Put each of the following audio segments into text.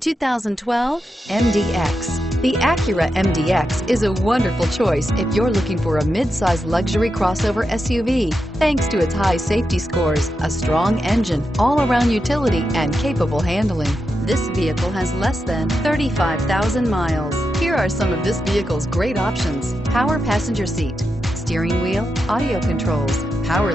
2012 MDX. The Acura MDX is a wonderful choice if you're looking for a mid-size luxury crossover SUV. Thanks to its high safety scores, a strong engine, all-around utility, and capable handling. This vehicle has less than 35,000 miles. Here are some of this vehicle's great options. Power passenger seat, steering wheel, audio controls, power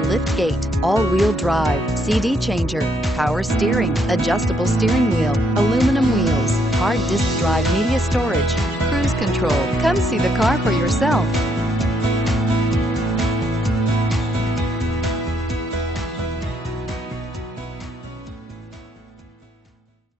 lift gate, all-wheel drive, CD changer, power steering, adjustable steering wheel, aluminum hard disk drive media storage, cruise control. Come see the car for yourself.